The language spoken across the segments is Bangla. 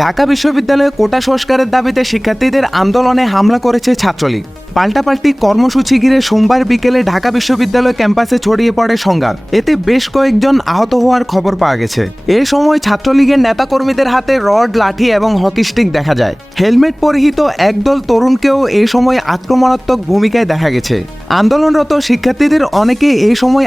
ঢাকা বিশ্ববিদ্যালয়ে কোটা সংস্কারের দাবিতে শিক্ষার্থীদের আন্দোলনে হামলা করেছে ছাত্রলীগ। পাল্টাপাল্টি কর্মসূচি ঘিরে সোমবার বিকেলে ঢাকা বিশ্ববিদ্যালয় ক্যাম্পাসে ছড়িয়ে পড়ে সংঘাত। এতে বেশ কয়েকজন আহত হওয়ার খবর পাওয়া গেছে। এ সময় ছাত্রলীগের নেতাকর্মীদের হাতে রড, লাঠি এবং হকি স্টিক দেখা যায়। হেলমেট পরিহিত একদল তরুণকেও এ সময় আক্রমণাত্মক ভূমিকায় দেখা গেছে। আন্দোলনরত শিক্ষার্থীদের অনেকে এই সময়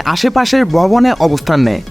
আশেপাশের ভবনে অবস্থান নেয়।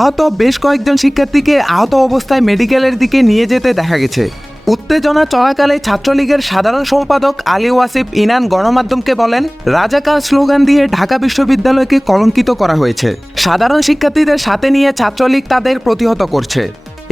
আহত বেশ কয়েকজন শিক্ষার্থীকে আহত অবস্থায় মেডিকেলের দিকে নিয়ে যেতে দেখা গেছে। উত্তেজনা চলাকালে ছাত্রলীগের সাধারণ সম্পাদক আলী ওয়াসিফ ইনান গণমাধ্যমকে বলেন, রাজাকার স্লোগান দিয়ে ঢাকা বিশ্ববিদ্যালয়কে কলঙ্কিত করা হয়েছে। সাধারণ শিক্ষার্থীদের সাথে নিয়ে ছাত্রলীগ তাদের প্রতিহত করছে।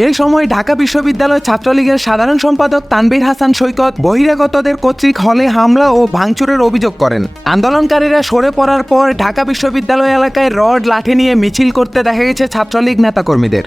এই সময় ঢাকা বিশ্ববিদ্যালয় ছাত্রলীগের সাধারণ সম্পাদক তানবীর হাসান সৈকত বহিরাগতদের কর্তৃক হলে হামলা ও ভাঙচুরের অভিযোগ করেন। আন্দোলনকারীরা সরে পড়ার পর ঢাকা বিশ্ববিদ্যালয় এলাকায় রড লাঠি নিয়ে মিছিল করতে দেখা গেছে ছাত্রলীগ নেতাকর্মীদের।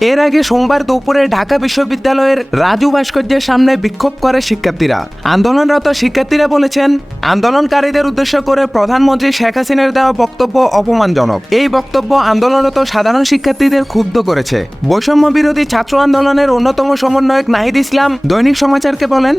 এর আগে সোমবার দুপুরে ঢাকা বিশ্ববিদ্যালয়ের রাজু ভাস্কর্যের সামনে বিক্ষোভ করে শিক্ষার্থীরা। আন্দোলনরত শিক্ষার্থীরা বলেছেন, আন্দোলনকারীদের উদ্দেশ্য করে প্রধানমন্ত্রী শেখ হাসিনার দেওয়া বক্তব্য অপমানজনক। এই বক্তব্য আন্দোলনরত সাধারণ শিক্ষার্থীদের ক্ষুব্ধ করেছে। বৈষম্য বিরোধী ছাত্র আন্দোলনের অন্যতম সমন্বয়ক নাহিদ ইসলাম দৈনিক সমাচারকে বলেন,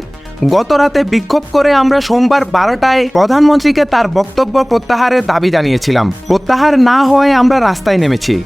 গত রাতে বিক্ষোভ করে আমরা সোমবার বারোটায় প্রধানমন্ত্রীকে তার বক্তব্য প্রত্যাহারের দাবি জানিয়েছিলাম। প্রত্যাহার না হয়ে আমরা রাস্তায় নেমেছি।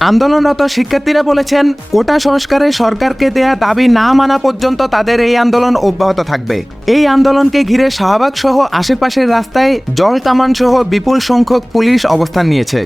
আন্দোলনরত শিক্ষার্থীরা বলেছেন, কোটা সংস্কারে সরকারকে দেয়া দাবি না মানা পর্যন্ত তাদের এই আন্দোলন অব্যাহত থাকবে। এই আন্দোলনকে ঘিরে শাহবাগ সহ আশেপাশের রাস্তায় জল কামান সহ বিপুল সংখ্যক পুলিশ অবস্থান নিয়েছে।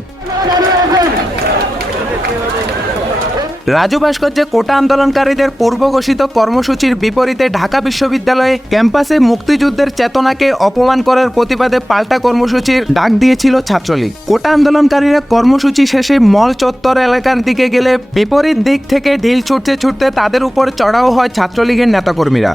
রাজু ভাস্কর্যে কোটা আন্দোলনকারীদের পূর্ব ঘোষিত কর্মসূচির বিপরীতে ঢাকা বিশ্ববিদ্যালয়ে ক্যাম্পাসে মুক্তিযুদ্ধের চেতনাকে অপমান করার প্রতিবাদে পাল্টা কর্মসূচির ডাক দিয়েছিল ছাত্রলীগ। কোটা আন্দোলনকারীরা কর্মসূচি শেষে মল চত্বর এলাকার দিকে গেলে বিপরীত দিক থেকে ঢিল ছুটতে ছুটতে তাদের উপর চড়াও হয় ছাত্রলীগের নেতাকর্মীরা।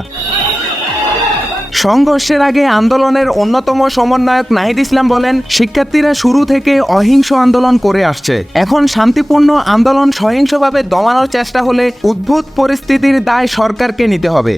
সংঘর্ষের আগে আন্দোলনের অন্যতম সমন্বয়ক নাহিদ ইসলাম বলেন, শিক্ষার্থীরা শুরু থেকে অহিংস আন্দোলন করে আসছে। এখন শান্তিপূর্ণ আন্দোলন সহিংসভাবে দমানোর চেষ্টা হলে উদ্ভূত পরিস্থিতির দায় সরকারকে নিতে হবে।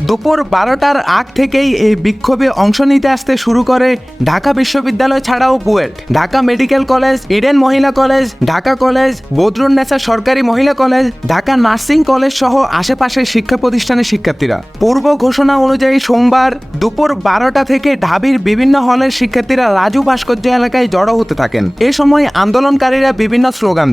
দুপুর বারোটার আগ থেকেই এই বিক্ষোভে অংশ নিতে আসতে শুরু করে ঢাকা বিশ্ববিদ্যালয় ছাড়াও BUET Dhaka medical college, Eden মহিলা কলেজ, ঢাকা কলেজ বদরুন্নেসা সরকারি মহিলা কলেজ, ঢাকা নার্সিং কলেজ সহ আশেপাশের শিক্ষা প্রতিষ্ঠানের শিক্ষার্থীরা। পূর্ব ঘোষণা অনুযায়ী সোমবার দুপুর বারোটা থেকে ঢাবির বিভিন্ন হলের শিক্ষার্থীরা রাজু ভাস্কর্য এলাকায় জড়ো হতে থাকেন। এ সময় আন্দোলনকারীরা বিভিন্ন স্লোগান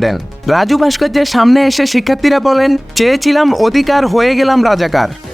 দেন। রাজু ভাস্কর্যের সামনে এসে শিক্ষার্থীরা বলেন, চেয়েছিলাম অধিকার, হয়ে গেলাম রাজাকার।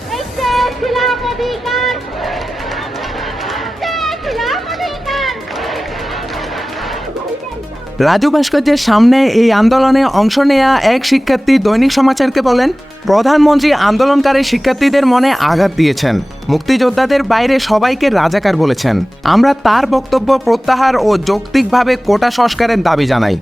রাজু ভাস্কর্যের সামনে এই আন্দোলনে অংশ নেয়া এক শিক্ষার্থী দৈনিক সমাচারকে বলেন, প্রধানমন্ত্রী আন্দোলনকারী শিক্ষার্থীদের মনে আঘাত দিয়েছেন। মুক্তিযোদ্ধাদের বাইরে সবাইকে রাজাকার বলেছেন। আমরা তার বক্তব্য প্রত্যাহার ও যৌক্তিকভাবে কোটা সংস্কারের দাবি জানাই।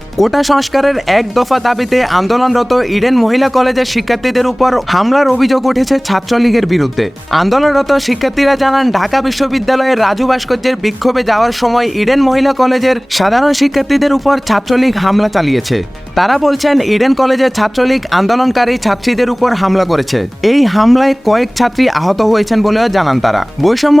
কোটা সংস্কারের এক দফা দাবিতে আন্দোলনরত ইডেন মহিলা কলেজের শিক্ষার্থীদের উপর হামলার অভিযোগ উঠেছে ছাত্রলীগের বিরুদ্ধে। আন্দোলনরত শিক্ষার্থীরা জানান, ঢাকা বিশ্ববিদ্যালয়ের রাজু ভাস্কর্যের বিক্ষোভে যাওয়ার সময় ইডেন মহিলা কলেজের সাধারণ শিক্ষার্থীদের উপর ছাত্রলীগ হামলা চালিয়েছে। তারা বলছেন ইডেন কলেজের ছাত্রলীগ আন্দোলনকারী ছাত্রীদের উপর হামলা করেছে। এই হামলায় কয়েক ছাত্রী আহত হয়েছেন বলেও জানান তারা। বৈষম্য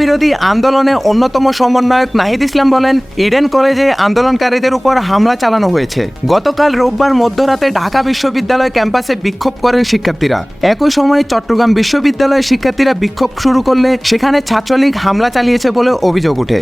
বিরোধী আন্দোলনে অন্যতম সমন্বয়ক নাহিদ ইসলাম বলেন, ইডেন কলেজে আন্দোলনকারীদের উপর হামলা চালানো হয়েছে। গতকাল রোববার মধ্যরাতে ঢাকা বিশ্ববিদ্যালয় ক্যাম্পাসে বিক্ষোভ করেন শিক্ষার্থীরা। একই সময়ে চট্টগ্রাম বিশ্ববিদ্যালয়ের শিক্ষার্থীরা বিক্ষোভ শুরু করলে সেখানে ছাত্রলীগ হামলা চালিয়েছে বলে অভিযোগ ওঠে।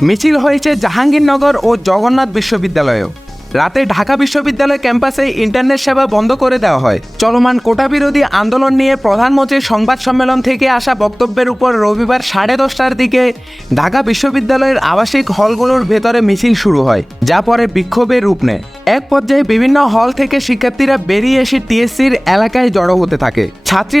মিছিল হয়েছে জাহাঙ্গীরনগর ও জগন্নাথ বিশ্ববিদ্যালয়েও। রাতে ঢাকা বিশ্ববিদ্যালয় ক্যাম্পাসে ইন্টারনেট সেবা বন্ধ করে দেওয়া হয়। চলমান কোটা বিরোধী আন্দোলন নিয়ে প্রধানমন্ত্রীর সংবাদ সম্মেলন থেকে আসা বক্তব্যের উপর রবিবার সাড়ে দশটার দিকে ঢাকা বিশ্ববিদ্যালয়ের আবাসিক হলগুলোর ভেতরে মিছিল শুরু হয়, যা পরে বিক্ষোভের রূপ নেয়। এক পর্যায়ে বিভিন্ন হল থেকে শিক্ষার্থীরা বেরিয়ে এসে টিএসসির এলাকায় জড়ো হতে থাকে। ছাত্রী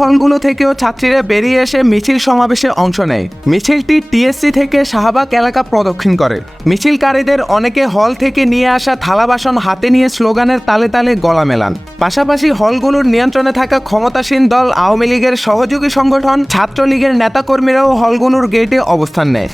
হলগুলো থেকেও ছাত্রীরা বেরিয়ে এসে মিছিল সমাবেশে অংশ নেয়। মিছিলটি টিএসসি থেকে শাহবাগ এলাকা প্রদক্ষিণ করে। মিছিলকারীদের অনেকে হল থেকে নিয়ে আসা থালা বাসন হাতে নিয়ে স্লোগানের তালে তালে গলা মেলান। পাশাপাশি হলগুলোর নিয়ন্ত্রণে থাকা ক্ষমতাসীন দল আওয়ামী লীগের সহযোগী সংগঠন, ছাত্রলীগের নেতাকর্মীরাও হলগুলোর গেটে অবস্থান নেয়।